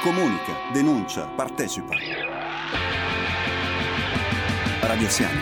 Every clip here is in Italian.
Comunica, denuncia, partecipa. Radio Siani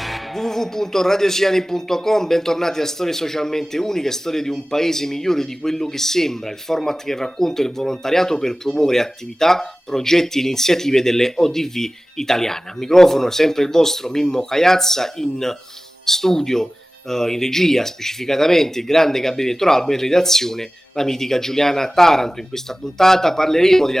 www.radiosiani.com Bentornati a Storie Socialmente Uniche, storie di un paese migliore di quello che sembra, il format che racconta il volontariato per promuovere attività, progetti e iniziative delle ODV italiane. A microfono sempre il vostro Mimmo Caiazza in studio eh, in regia specificatamente il grande Gabriele Toralbo, in redazione la mitica Giuliana Taranto. In questa puntata parleremo delle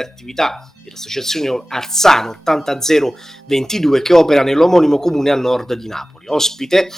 attività dell'associazione Arzano 80022 che opera nell'omonimo comune a nord di Napoli. Ospite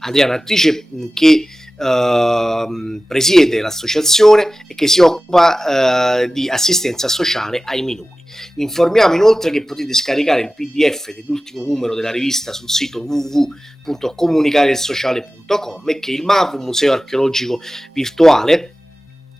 Adriana Attrice che Uh, presiede l'associazione e che si occupa uh, di assistenza sociale ai minori. Informiamo inoltre che potete scaricare il PDF dell'ultimo numero della rivista sul sito www.comunicaresociale.com e che il MAV, Museo Archeologico Virtuale,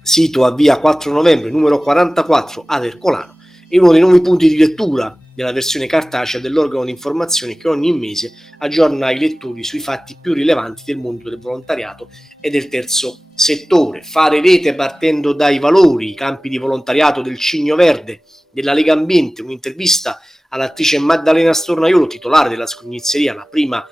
sito a via 4 novembre numero 44 ad Ercolano, è uno dei nuovi punti di lettura della versione cartacea dell'organo di informazione che ogni mese aggiorna i lettori sui fatti più rilevanti del mondo del volontariato e del terzo settore. Fare rete partendo dai valori, i campi di volontariato del Cigno Verde, della Lega Ambiente, un'intervista all'attrice Maddalena Stornaiolo, titolare della scognizzeria, la prima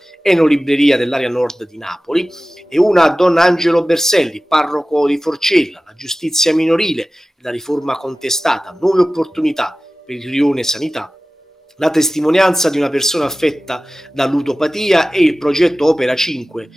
enolibreria dell'area nord di Napoli, e una a Don Angelo Berselli, parroco di Forcella, la giustizia minorile, la riforma contestata, nuove opportunità per il rione sanità, la testimonianza di una persona affetta da ludopatia e il progetto Opera 5,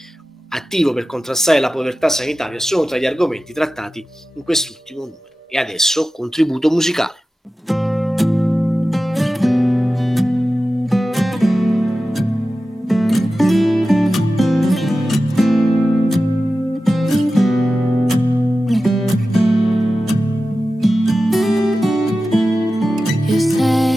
attivo per contrastare la povertà sanitaria, sono tra gli argomenti trattati in quest'ultimo numero. E adesso contributo musicale.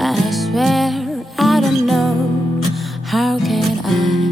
I swear, I don't know how can I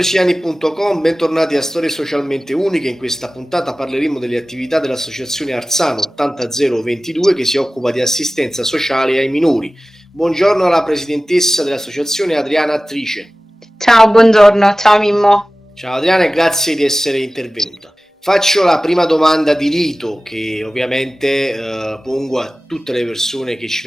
www.radiosiani.com, bentornati a Storie Socialmente Uniche. In questa puntata parleremo delle attività dell'Associazione Arzano 80022 che si occupa di assistenza sociale ai minori. Buongiorno alla presidentessa dell'associazione Adriana Attrice. Ciao, buongiorno, ciao Mimmo. Ciao Adriana e grazie di essere intervenuta. Faccio la prima domanda di rito che ovviamente eh, pongo a tutte le persone che ci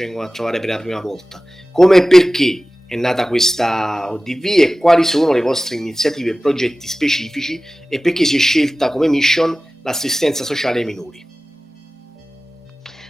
vengono a trovare per la prima volta. Come e perché è nata questa ODV e quali sono le vostre iniziative e progetti specifici e perché si è scelta come mission l'assistenza sociale ai minori?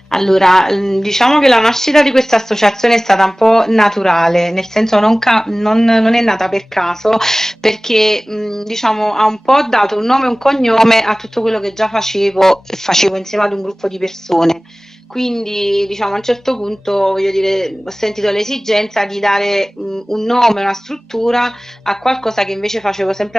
Allora, mm, diciamo che la nascita di questa associazione è stata un po' naturale, nel senso non, ca- non, non è nata per caso, perché mh, mm, diciamo ha un po' dato un nome e un cognome a tutto quello che già facevo, facevo insieme ad un gruppo di persone. Quindi, diciamo, a un certo punto, voglio dire, ho sentito l'esigenza di dare um, un nome, una struttura a qualcosa che invece facevo sempre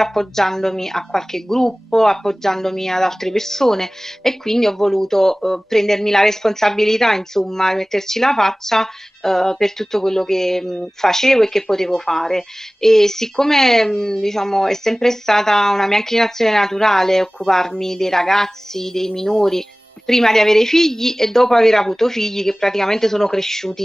appoggiandomi a qualche gruppo, appoggiandomi ad altre persone e quindi ho voluto uh, prendermi la responsabilità, insomma, e metterci la faccia uh, per tutto quello che um, facevo e che potevo fare. E siccome, um, diciamo, è sempre stata una mia inclinazione naturale occuparmi dei ragazzi, dei minori, prima di avere figli e dopo aver avuto figli che praticamente sono cresciuti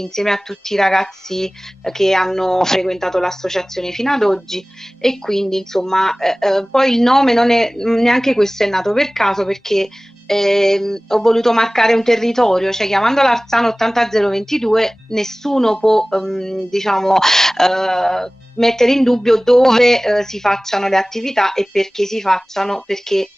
insieme a tutti i ragazzi eh, che hanno frequentato l'associazione fino ad oggi. E quindi insomma eh, eh, poi il nome non è neanche questo è nato per caso perché eh, ho voluto marcare un territorio, cioè chiamando l'Arzano 80022 nessuno può ehm, diciamo eh, mettere in dubbio dove eh, si facciano le attività e perché si facciano, perché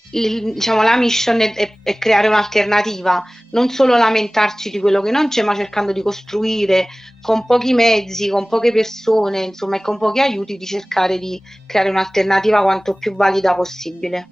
diciamo, la mission è, è, è, creare un'alternativa, non solo lamentarci di quello che non c'è, ma cercando di costruire con pochi mezzi, con poche persone, insomma, e con pochi aiuti, di cercare di creare un'alternativa quanto più valida possibile.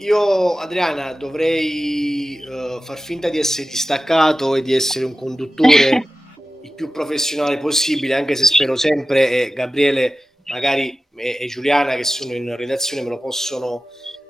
Io, Adriana, dovrei uh, far finta di essere distaccato e di essere un conduttore il più professionale possibile, anche se spero sempre, e Gabriele magari e, e Giuliana che sono in redazione me lo possono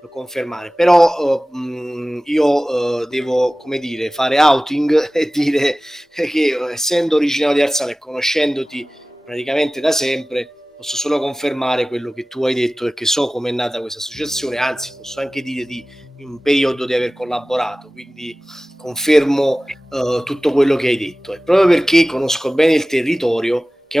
confermare. Però uh, io uh, devo, come dire, fare outing e dire che essendo originario di Arzano e conoscendoti praticamente da sempre, posso solo confermare quello che tu hai detto perché so come è nata questa associazione, anzi posso anche dire di un periodo di aver collaborato, quindi confermo uh, tutto quello che hai detto. E proprio perché conosco bene il territorio, che è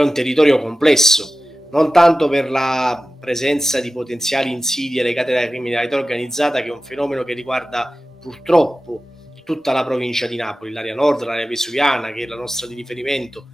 un territorio complesso, non tanto per la presenza di potenziali insidie legate alla criminalità organizzata, che è un fenomeno che riguarda purtroppo tutta la provincia di Napoli, l'area nord, l'area vesuviana, che è la nostra di riferimento,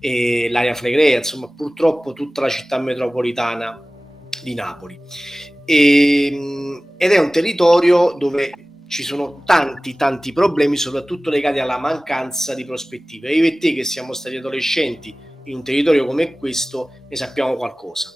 e l'area flegrea, insomma, purtroppo tutta la città metropolitana di Napoli. E, ehm, ed è un territorio dove ci sono tanti, tanti problemi, soprattutto legati alla mancanza di prospettive. Io e te, che siamo stati adolescenti in un territorio come questo, ne sappiamo qualcosa.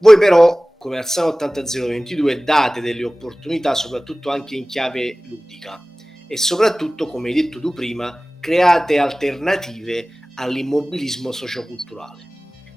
Voi però, come Arzano 80022, date delle opportunità, soprattutto anche in chiave ludica e soprattutto, come hai detto tu prima, create alternative all'immobilismo socioculturale.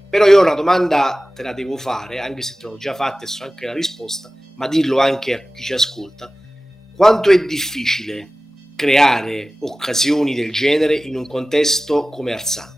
Però io una domanda te la devo fare, anche se te l'ho già fatta e so anche la risposta, ma dillo anche a chi ci ascolta. Quanto è difficile creare occasioni del genere in un contesto come Arzano?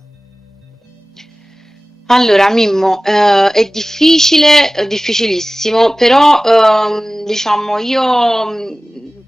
Allora, Mimmo, eh, è difficile, è difficilissimo, però eh, diciamo io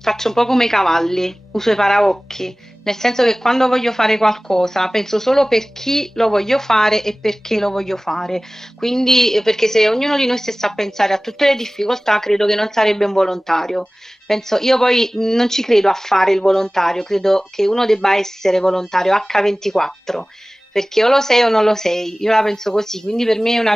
faccio un po' come i cavalli, uso i paraocchi, nel senso che quando voglio fare qualcosa penso solo per chi lo voglio fare e perché lo voglio fare. Quindi, perché se ognuno di noi stesse a pensare a tutte le difficoltà, credo che non sarebbe un volontario. Penso, io poi non ci credo a fare il volontario, credo che uno debba essere volontario H24 perché o lo sei o non lo sei, io la penso così, quindi per me è una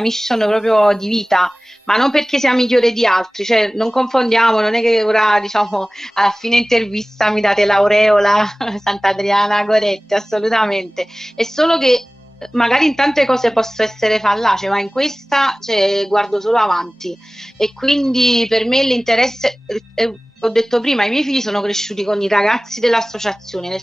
mission proprio di vita, ma non perché sia migliore di altri, cioè non confondiamo, non è che ora diciamo a fine intervista mi date l'aureola Sant'Adriana Goretti, assolutamente, è solo che magari in tante cose posso essere fallace, ma in questa cioè, guardo solo avanti. E quindi per me l'interesse, eh, ho detto prima, i miei figli sono cresciuti con i ragazzi dell'associazione, nel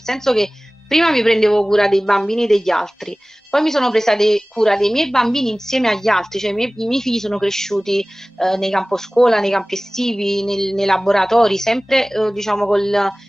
senso che prima mi prendevo cura dei bambini degli altri, poi mi sono presa de- cura dei miei bambini insieme agli altri, cioè i miei, i miei figli sono cresciuti eh, nei campo scuola, nei campi estivi, nel, nei laboratori, sempre eh, diciamo con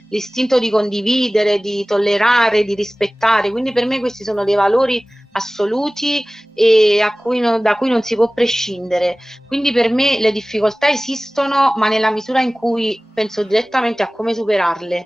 l'istinto di condividere, di tollerare, di rispettare, quindi per me questi sono dei valori assoluti e cui no, da cui non si può prescindere. Quindi per me le difficoltà esistono, ma nella misura in cui penso direttamente a come superarle.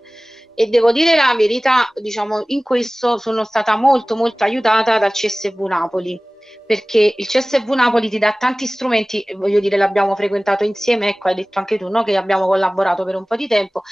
E devo dire la verità, diciamo, in questo sono stata molto molto aiutata dal CSV Napoli perché il CSV Napoli ti dà tanti strumenti, voglio dire, l'abbiamo frequentato insieme, ecco, hai detto anche tu, no? che abbiamo collaborato per un po' di tempo,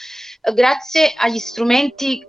grazie agli strumenti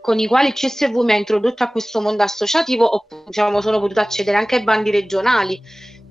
con i quali il CSV mi ha introdotto a questo mondo associativo, diciamo, sono potuta accedere anche ai bandi regionali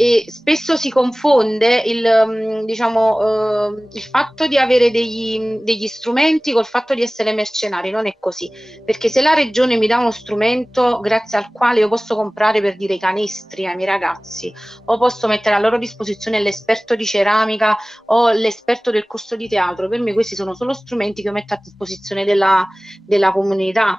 e spesso si confonde il, mm, diciamo, uh, il fatto di avere degli, degli, strumenti col fatto di essere mercenari, non è così, perché se la regione mi dà uno strumento grazie al quale io posso comprare per dire i canestri ai miei ragazzi o posso mettere a loro disposizione l'esperto di ceramica o l'esperto del corso di teatro, per me questi sono solo strumenti che io metto a disposizione della, della comunità.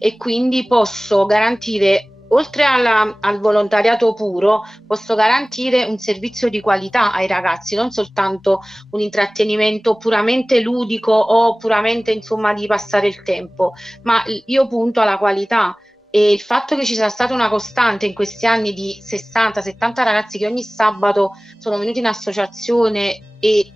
E quindi posso garantire oltre alla, al volontariato puro, posso garantire un servizio di qualità ai ragazzi, non soltanto un intrattenimento puramente ludico o puramente insomma di passare il tempo, ma io punto alla qualità. E il fatto che ci sia stata una costante in questi anni di 60-70 ragazzi che ogni sabato sono venuti in associazione e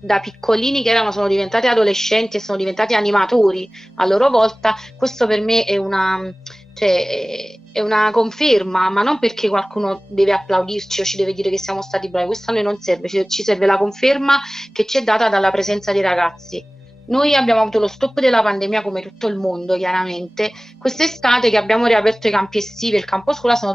da piccolini che erano sono diventati adolescenti e sono diventati animatori a loro volta, questo per me è una cioè, è una conferma, ma non perché qualcuno deve applaudirci o ci deve dire che siamo stati bravi, questo a noi non serve, ci, serve la conferma che ci è data dalla presenza dei ragazzi. Noi abbiamo avuto lo stop della pandemia come tutto il mondo, chiaramente. Quest'estate che abbiamo riaperto i campi estivi e il campo scuola sono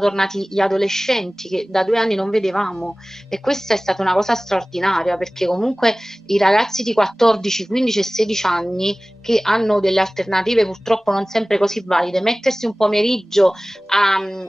tornati gli adolescenti che da due anni non vedevamo e questa è stata una cosa straordinaria perché comunque i ragazzi di 14, 15 e 16 anni che hanno delle alternative purtroppo non sempre così valide, mettersi un pomeriggio a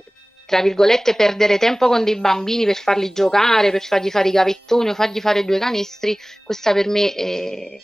tra virgolette, perdere tempo con dei bambini per farli giocare, per fargli fare i gavettoni o fargli fare due canestri, questa per me è,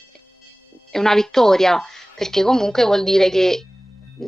è una vittoria, perché comunque vuol dire che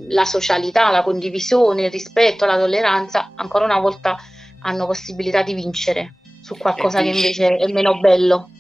la socialità, la condivisione, il rispetto, la tolleranza, ancora una volta hanno possibilità di vincere su qualcosa vinc- che invece è meno bello.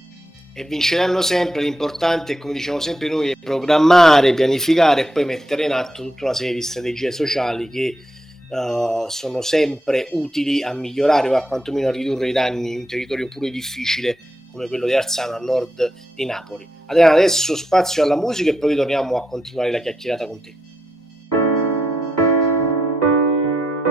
E vinceranno sempre, l'importante, come diciamo sempre noi, è programmare, pianificare e poi mettere in atto tutta una serie di strategie sociali che uh, sono sempre utili a migliorare o a quantomeno a ridurre i danni in un territorio pure difficile come quello di Arzano a nord di Napoli. Adriana, adesso spazio alla musica e poi torniamo a continuare la chiacchierata con te.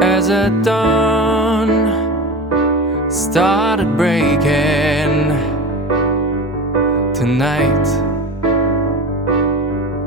As a dawn started breaking tonight.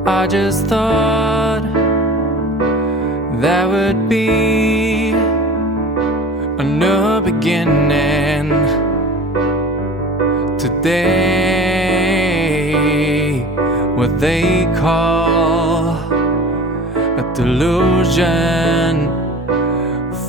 I just thought that would be a new beginning today. What they call a delusion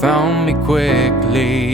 found me quickly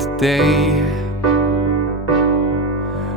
today.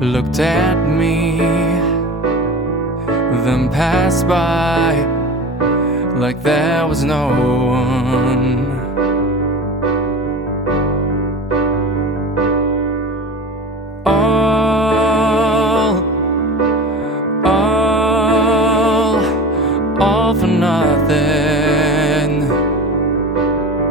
Looked at me, then passed by like there was no one.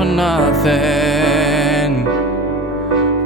for nothing.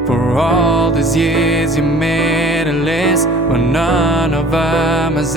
For all these years you made a list, but none of them is was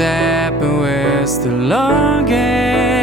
We're still longing.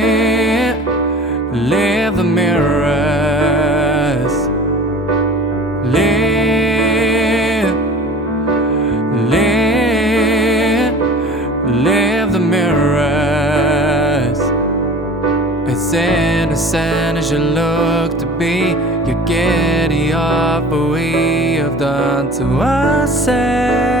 To us. Eh?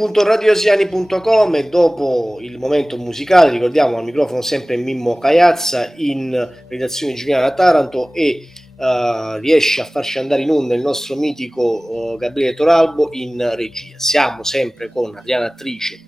www.radiosiani.com e dopo il momento musicale ricordiamo al microfono sempre Mimmo Caiazza in redazione Giuliana Taranto e eh, riesce a farci andare in onda il nostro mitico eh, Gabriele Toralbo in regia. Siamo sempre con Adriana Attrice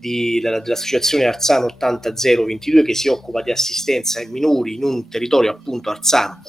di- della- dell'associazione Arzano 80022 che si occupa di assistenza ai minori in un territorio appunto arzano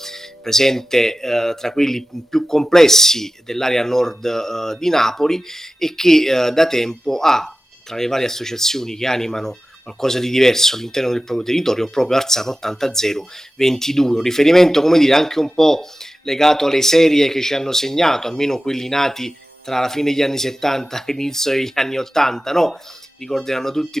presente eh, tra quelli più complessi dell'area nord eh, di Napoli e che eh, da tempo ha tra le varie associazioni che animano qualcosa di diverso all'interno del proprio territorio proprio Arzano 80022 un riferimento come dire anche un po' legato alle serie che ci hanno segnato almeno quelli nati tra la fine degli anni 70 e l'inizio degli anni 80 no? Ricorderanno tutti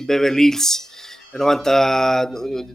Beverly Hills 90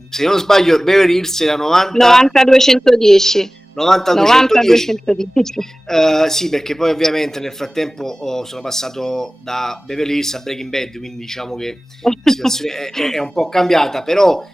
se non sbaglio Beverly Hills era 90 9210 90 90 210 210 Eh, sì, perché poi ovviamente nel frattempo oh, sono passato da Beverly Hills a Breaking Bad, quindi diciamo che la situazione è, è- un po' cambiata, però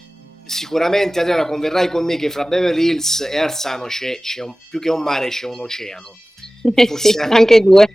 sicuramente Adriana converrai con me che fra Beverly Hills e Arzano c'è, c'è un- più che un mare c'è un oceano. Eh Forse sì, anche- anche due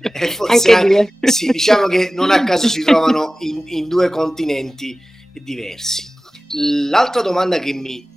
E forse anche sì, diciamo che non a caso si trovano in, in due continenti diversi. L'altra domanda che mi,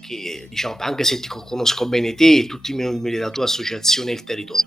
che diciamo, anche se ti co- conosco bene te e tutti i membri della tua associazione e il territorio,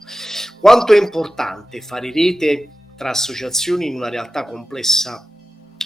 quanto è importante fare rete tra associazioni in una realtà complessa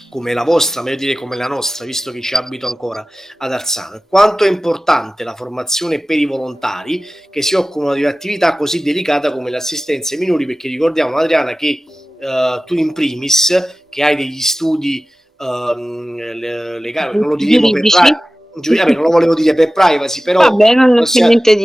come la vostra, meglio dire come la nostra, visto che ci abito ancora ad Arzano, quanto è importante la formazione per i volontari che si occupano di un'attività così delicata come l'assistenza ai minori, perché ricordiamo Adriana che eh, tu in primis, che hai degli studi le- legali, non lo diremo per Giuridici? pri- giuri- vabbè, non lo volevo dire per privacy, però vabbè non possiamo- niente di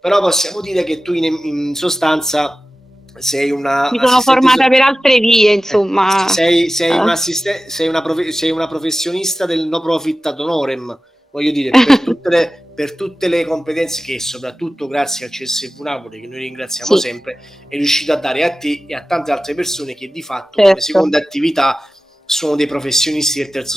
però possiamo dire che tu in, in sostanza sei una mi sono formata so- per altre vie insomma eh, sei, sei, Ah. un assiste- sei, una profe- sei una professionista del no profit ad honorem voglio dire per tutte, le, per tutte le competenze che soprattutto grazie al CSV Napoli che noi ringraziamo Sì. sempre è riuscito a dare a te e a tante altre persone che di fatto Certo. come seconda attività sono dei professionisti del terzo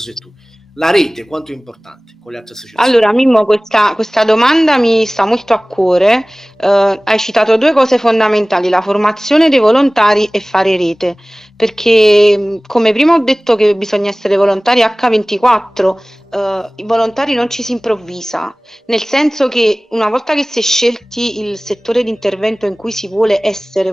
settore la rete quanto è importante con le altre associazioni Allora, Mimmo, questa, questa domanda mi sta molto a cuore. Eh, hai citato due cose fondamentali, la formazione dei volontari e fare rete. Perché come prima ho detto che bisogna essere volontari H24, eh, i volontari non ci si improvvisa, nel senso che una volta che si è scelti il settore di intervento in cui si vuole essere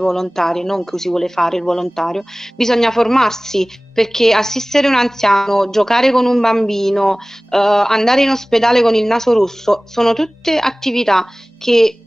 volontari, non che si vuole fare il volontario, bisogna formarsi. Perché assistere un anziano, giocare con un bambino, eh, andare in ospedale con il naso rosso, sono tutte attività che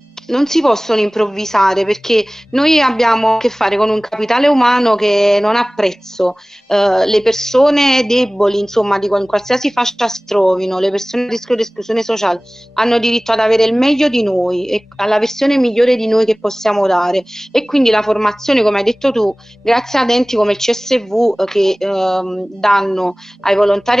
non si possono improvvisare perché noi abbiamo a che fare con un capitale umano che non ha prezzo. Uh, le persone deboli, insomma, di qualsiasi fascia si trovino, le persone a rischio di esclusione sociale, hanno diritto ad avere il meglio di noi e alla versione migliore di noi che possiamo dare. E quindi la formazione, come hai detto tu, grazie ad enti come il CSV eh, che uh, danno ai volontari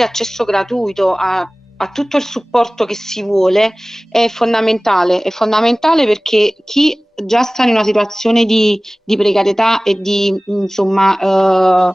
accesso gratuito a a tutto il supporto che si vuole è fondamentale, è fondamentale perché chi già sta in una situazione di, di precarietà e di, insomma, uh,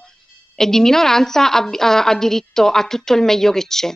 e di minoranza ha, ha diritto a tutto il meglio che c'è.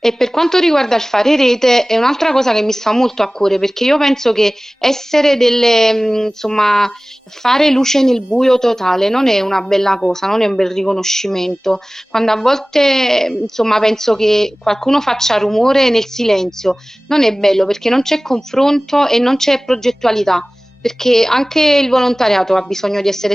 E per quanto riguarda il fare rete, è un'altra cosa che mi sta molto a cuore perché io penso che essere delle, mm, insomma, fare luce nel buio totale non è una bella cosa, non è un bel riconoscimento. Quando a volte, insomma, penso che qualcuno faccia rumore nel silenzio, non è bello perché non c'è confronto e non c'è progettualità. Perché anche il volontariato ha bisogno di essere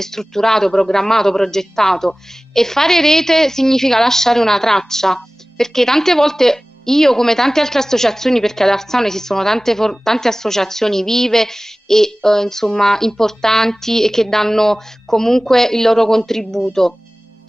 strutturato, programmato, progettato. E fare rete significa lasciare una traccia perché tante volte io come tante altre associazioni, perché ad Arzano esistono tante, for- tante associazioni vive e eh, insomma importanti e che danno comunque il loro contributo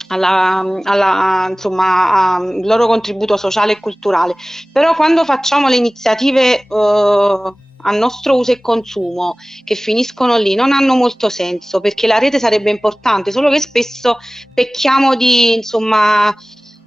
alla, alla, insomma, al loro contributo sociale e culturale. Però quando facciamo le iniziative eh, a nostro uso e consumo che finiscono lì non hanno molto senso perché la rete sarebbe importante, solo che spesso pecchiamo di insomma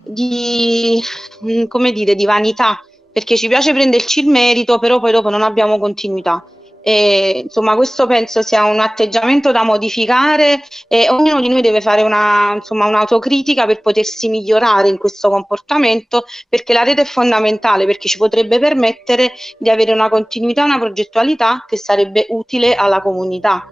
di, mm, come dire, di vanità, perché ci piace prenderci il merito, però poi dopo non abbiamo continuità. E, insomma, questo penso sia un atteggiamento da modificare e ognuno di noi deve fare una, insomma, un'autocritica per potersi migliorare in questo comportamento, perché la rete è fondamentale, perché ci potrebbe permettere di avere una continuità, una progettualità che sarebbe utile alla comunità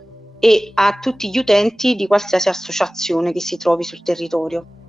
e a tutti gli utenti di qualsiasi associazione che si trovi sul territorio.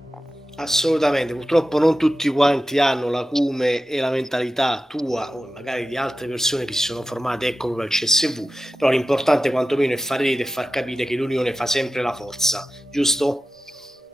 Assolutamente, purtroppo non tutti quanti hanno l'acume e la mentalità tua o magari di altre persone che si sono formate ecco proprio al CSV, però l'importante quantomeno è fare rete e far capire che l'unione fa sempre la forza, giusto?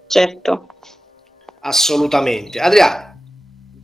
Certo. Assolutamente. Adriano,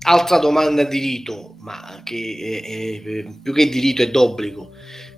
altra domanda di rito, ma che è, è, più che di rito è d'obbligo.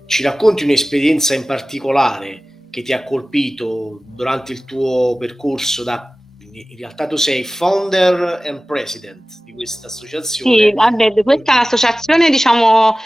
Ci racconti un'esperienza in particolare che ti ha colpito durante il tuo percorso da in realtà tu sei founder and president di questa associazione. Sì, vabbè, questa associazione diciamo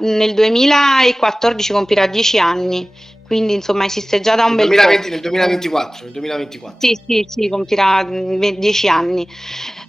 nel 2014 compirà 10 anni quindi insomma esiste già da un bel 2020, po'. Nel 2024, nel 2024. Sì, sì, sì, compirà dieci anni.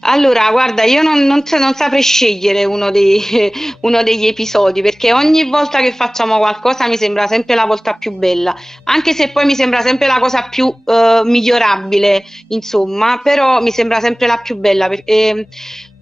Allora, guarda, io non, non, non saprei scegliere uno, dei, uno, degli episodi perché ogni volta che facciamo qualcosa mi sembra sempre la volta più bella, anche se poi mi sembra sempre la cosa più uh, migliorabile, insomma, però mi sembra sempre la più bella. Perché, eh,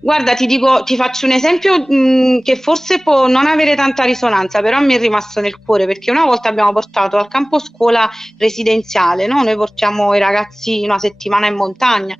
Guarda, ti dico, ti faccio un esempio mh, mm, che forse può non avere tanta risonanza, però mi è rimasto nel cuore perché una volta abbiamo portato al campo scuola residenziale, no? noi portiamo i ragazzi una settimana in montagna.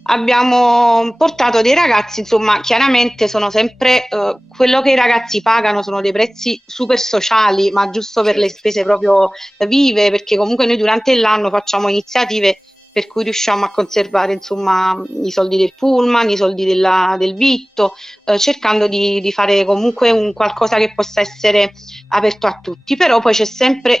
Abbiamo portato dei ragazzi, insomma, chiaramente sono sempre eh, quello che i ragazzi pagano sono dei prezzi super sociali, ma giusto per le certo. spese proprio vive, perché comunque noi durante l'anno facciamo iniziative per cui riusciamo a conservare insomma i soldi del pullman, i soldi della, del vitto, eh, cercando di, di, fare comunque un qualcosa che possa essere aperto a tutti. Però poi c'è sempre,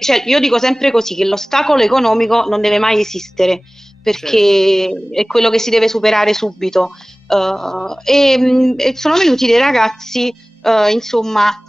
cioè io dico sempre così, che l'ostacolo economico non deve mai esistere perché certo. è quello che si deve superare subito. Uh, e, e, sono venuti dei ragazzi, uh, insomma,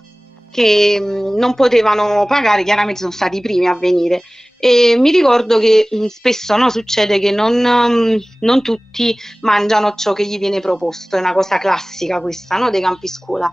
che non potevano pagare, chiaramente sono stati i primi a venire. E mi ricordo che mh, mm, spesso no, succede che non, um, non, tutti mangiano ciò che gli viene proposto, è una cosa classica questa no, dei campi scuola.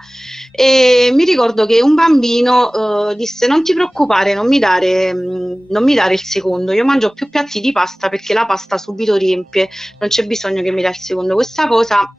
E mi ricordo che un bambino uh, disse: Non ti preoccupare, non mi, dare, mh, mm, non mi dare il secondo, io mangio più piatti di pasta perché la pasta subito riempie, non c'è bisogno che mi dai il secondo. Questa cosa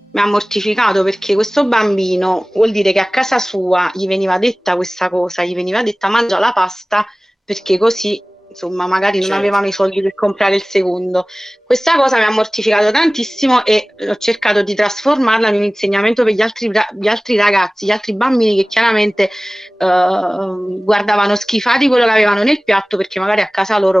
mi ha mortificato perché questo bambino vuol dire che a casa sua gli veniva detta questa cosa, gli veniva detta mangia la pasta perché così insomma, magari non Certo. avevano i soldi per comprare il secondo. Questa cosa mi ha mortificato tantissimo e ho cercato di trasformarla in un insegnamento per gli altri, gli altri ragazzi, gli altri bambini che chiaramente eh, guardavano schifati quello che avevano nel piatto perché magari a casa loro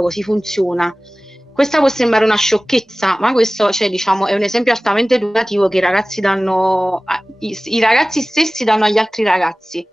così funziona. Questa può sembrare una sciocchezza, ma questo cioè, diciamo, è un esempio altamente educativo che i ragazzi danno, i, i ragazzi stessi danno agli altri ragazzi.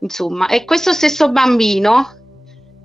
Insomma, e questo stesso bambino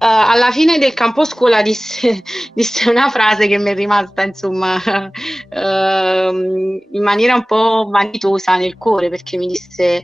alla fine del campo scuola disse, disse una frase che mi è rimasta insomma ehm, in maniera un po' vanitosa nel cuore perché mi disse eh,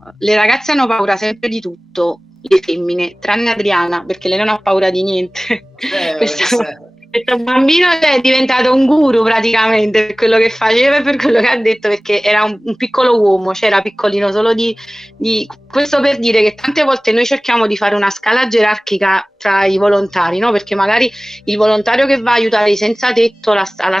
le ragazze hanno paura sempre di tutto le femmine tranne Adriana perché lei non ha paura di niente. Eh, questa- questo bambino è diventato un guru praticamente per quello che faceva e per quello che ha detto perché era un, un piccolo uomo, cioè era piccolino solo di, di- Questo per dire che tante volte noi cerchiamo di fare una scala gerarchica tra i volontari, no? perché magari il volontario che va a aiutare i senza tetto alla, alla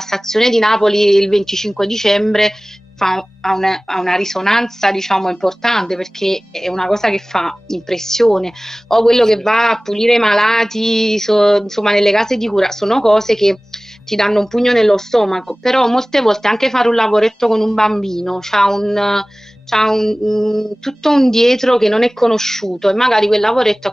stazione di Napoli il 25 dicembre fa, ha, una, ha una risonanza diciamo importante perché è una cosa che fa impressione. O quello che va a pulire i malati so- insomma nelle case di cura sono cose che ti danno un pugno nello stomaco. Però molte volte anche fare un lavoretto con un bambino c'ha un c'ha un, un- tutto un dietro che non è conosciuto e magari quel lavoretto a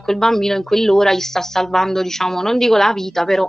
quel bambino in quell'ora gli sta salvando diciamo non dico la vita però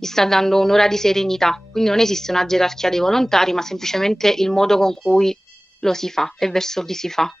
gli sta dando un'ora di serenità quindi non esiste una gerarchia dei volontari ma semplicemente il modo con cui lo si fa e verso chi si fa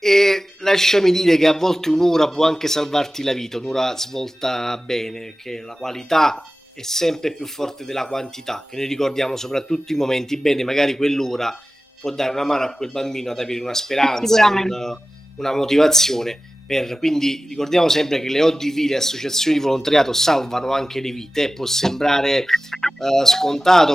E lasciami dire che a volte un'ora può anche salvarti la vita, un'ora svolta bene, che la qualità è sempre più forte della quantità, che noi ricordiamo soprattutto i momenti bene, magari quell'ora può dare una mano a quel bambino ad avere una speranza, Sicuramente. un- una motivazione. Per, quindi ricordiamo sempre che le ODV, le associazioni di volontariato, salvano anche le vite. Può sembrare eh, scontato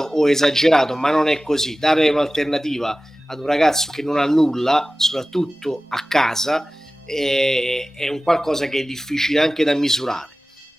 o esagerato, ma non è così. Dare un'alternativa ad un ragazzo che non ha nulla, soprattutto a casa, è, è un qualcosa che è difficile anche da misurare.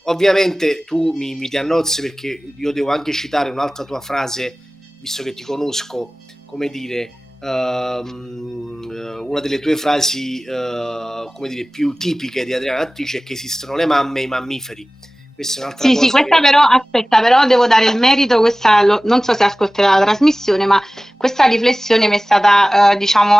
Ovviamente tu mi, mi ti annozzi perché io devo anche citare un'altra tua frase, visto che ti conosco, come dire, una delle tue frasi eh, come dire, più tipiche di Adriana Attrice è che esistono le mamme e i mammiferi. Questa è un'altra Sì, cosa sì, questa che- però, aspetta, però devo dare il merito, questa, lo- non so se ascolterà la trasmissione, ma questa riflessione mi è stata, eh, diciamo,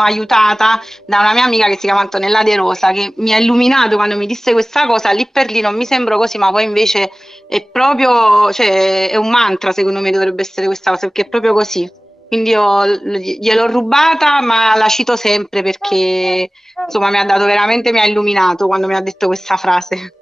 aiutata da una mia amica che si chiama Antonella De Rosa, che mi ha illuminato quando mi disse questa cosa, lì per lì non mi sembrò così, ma poi invece è proprio, cioè, è un mantra, secondo me dovrebbe essere questa cosa, perché è proprio così. Quindi io gliel'ho rubata, ma la cito sempre perché, insomma, mi ha dato veramente, mi ha illuminato quando mi ha detto questa frase.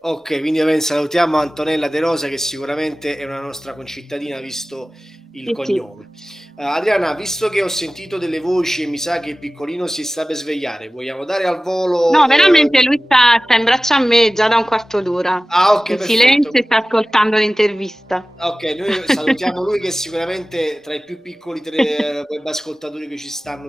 Ok, quindi ovviamente salutiamo Antonella De Rosa che sicuramente è una nostra concittadina visto il Sì, cognome. Eh, Adriana, visto che ho sentito delle voci e mi sa che il piccolino si sta per svegliare, vogliamo dare al volo... No, eh, veramente lui sta, sta in braccio a me già da un quarto d'ora. Ah, ok, in perfetto. silenzio sta ascoltando l'intervista. Ok, noi salutiamo lui che è sicuramente tra i più piccoli tre web ascoltatori che ci stanno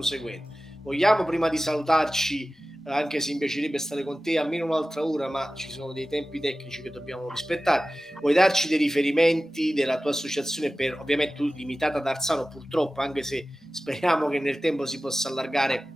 seguendo. Vogliamo prima di salutarci, eh, anche se mi piacerebbe stare con te almeno un'altra ora, ma ci sono dei tempi tecnici che dobbiamo rispettare. Vuoi darci dei riferimenti della tua associazione per ovviamente limitata ad Arzano purtroppo, anche se speriamo che nel tempo si possa allargare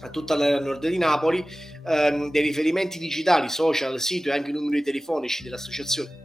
a tutta la nord di Napoli, ehm, dei riferimenti digitali, social, sito e anche i numeri telefonici dell'associazione.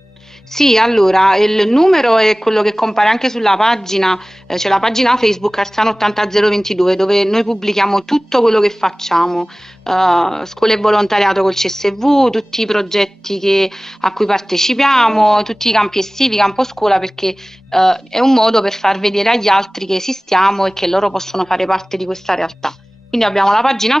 Sì, allora il numero è quello che compare anche sulla pagina, eh, c'è la pagina Facebook Arzano 80022 dove noi pubblichiamo tutto quello che facciamo, eh, scuola e volontariato col CSV, tutti i progetti che- a cui partecipiamo, tutti i campi estivi, campo scuola, perché eh, è un modo per far vedere agli altri che esistiamo e che loro possono fare parte di questa realtà. Quindi abbiamo la pagina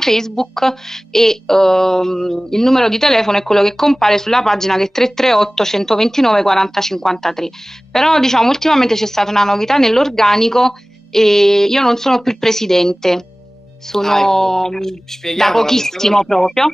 Facebook e ehm, il numero di telefono è quello che compare sulla pagina che è 338 129 40 53. Però diciamo ultimamente c'è stata una novità nell'organico e io non sono più il presidente, sono Ah, ecco. da pochissimo proprio.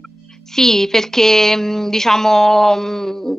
Sì, perché mh, diciamo mh,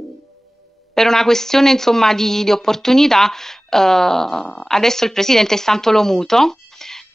per una questione insomma di, di opportunità eh, adesso il presidente è Santolo Muto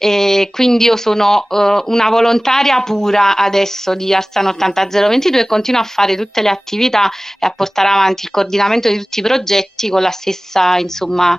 e quindi io sono eh, una volontaria pura adesso di Arsano 80022 e continuo a fare tutte le attività e a portare avanti il coordinamento di tutti i progetti con la stessa, insomma,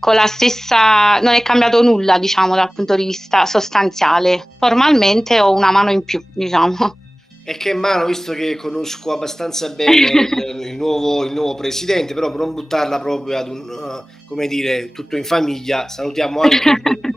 con la stessa, non è cambiato nulla, diciamo, dal punto di vista sostanziale. Formalmente ho una mano in più, diciamo. è che mano, visto che conosco abbastanza bene il, il, nuovo, il nuovo, presidente, però per non buttarla proprio ad un, uh, come dire, tutto in famiglia, salutiamo anche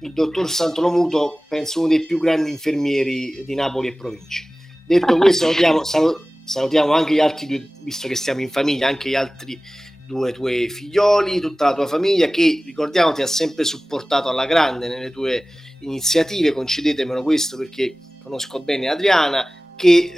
il, dottor Santolomuto, penso uno dei più grandi infermieri di Napoli e provincia. Detto questo, salutiamo, sal, salutiamo anche gli altri due, visto che stiamo in famiglia, anche gli altri due tuoi figlioli, tutta la tua famiglia che, ricordiamo, ti ha sempre supportato alla grande nelle tue iniziative, concedetemelo questo perché conosco bene Adriana, che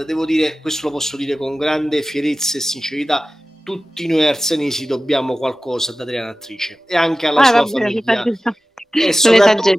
eh, devo dire, questo lo posso dire con grande fierezza e sincerità, tutti noi arsenesi dobbiamo qualcosa ad Adriana Attrice e anche alla ah, sua vabbè, famiglia. E soprattutto,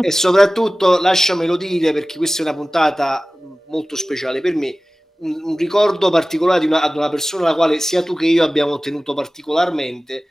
e soprattutto, lasciamelo dire perché questa è una puntata molto speciale per me un, un ricordo particolare di una, ad una persona alla quale sia tu che io abbiamo tenuto particolarmente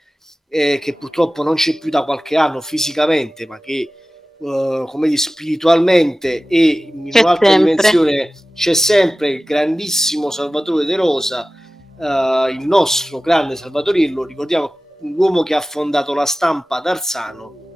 eh, che purtroppo non c'è più da qualche anno fisicamente ma che Uh, come dire, spiritualmente e in c'è un'altra sempre. dimensione c'è sempre il grandissimo Salvatore De Rosa, uh, il nostro grande Salvatorillo, ricordiamo l'uomo che ha fondato la stampa ad Arzano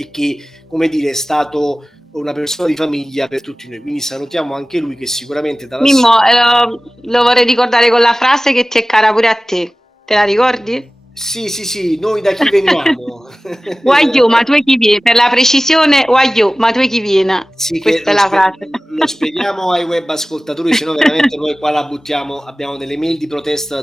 e che, come dire, è stato una persona di famiglia per tutti noi. Quindi salutiamo anche lui che sicuramente dalla Mimmo, lo, lo vorrei ricordare con la frase che ti è cara pure a te. Te la ricordi? Sì, sì, sì, noi da chi veniamo? Why ma tu chi vieni? Per la precisione, why ma tu chi vieni? Sì, Questa è la frase. Lo spieghiamo ai web ascoltatori, se no veramente noi qua la buttiamo, abbiamo delle mail di protesta da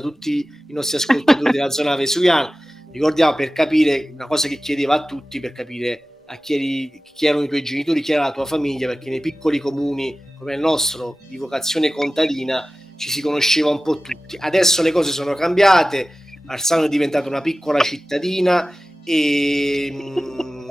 tutti i nostri ascoltatori della zona vesuviana. Ricordiamo per capire una cosa che chiedeva a tutti, per capire a chi, eri, chi erano i tuoi genitori, chi era la tua famiglia, perché nei piccoli comuni come il nostro, di vocazione contadina, ci si conosceva un po' tutti. Adesso le cose sono cambiate Arsano è diventata una piccola cittadina e mm,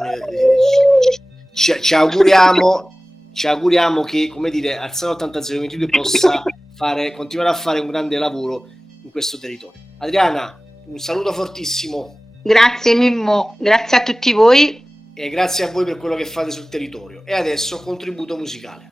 ci, ci, auguriamo ci auguriamo che come dire Arsano 8022 possa fare, continuare a fare un grande lavoro in questo territorio Adriana un saluto fortissimo. Grazie Mimmo. Grazie a tutti voi. E grazie a voi per quello che fate sul territorio. E adesso contributo musicale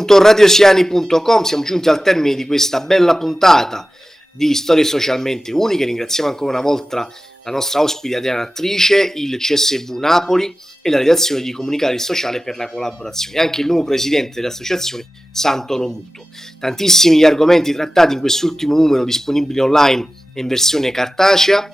www.radiosiani.com siamo giunti al termine di questa bella puntata di storie socialmente uniche ringraziamo ancora una volta la nostra ospite Adriana Attrice, il CSV Napoli e la redazione di Comunicare il Sociale per la collaborazione, anche il nuovo presidente dell'associazione Santo Lomuto. Tantissimi gli argomenti trattati in quest'ultimo numero disponibili online e in versione cartacea.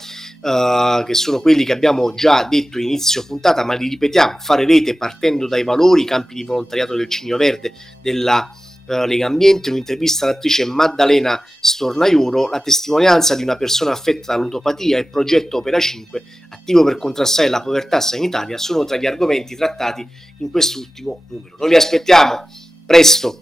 Uh, che sono quelli che abbiamo già detto inizio puntata, ma li ripetiamo, fare rete partendo dai valori, i campi di volontariato del Cigno Verde, della uh, Lega Ambiente, un'intervista all'attrice Maddalena Stornaiuro, la testimonianza di una persona affetta da ludopatia e il progetto Opera 5, attivo per contrastare la povertà sanitaria, sono tra gli argomenti trattati in quest'ultimo numero. Noi vi aspettiamo presto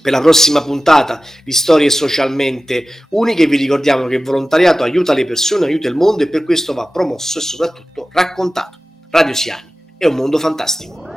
per la prossima puntata di storie socialmente uniche. Vi ricordiamo che il volontariato aiuta le persone, aiuta il mondo e per questo va promosso e soprattutto raccontato. Radio Siani è un mondo fantastico.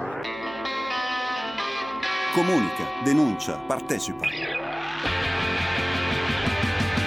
Comunica, denuncia, partecipa.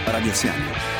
Radio Siani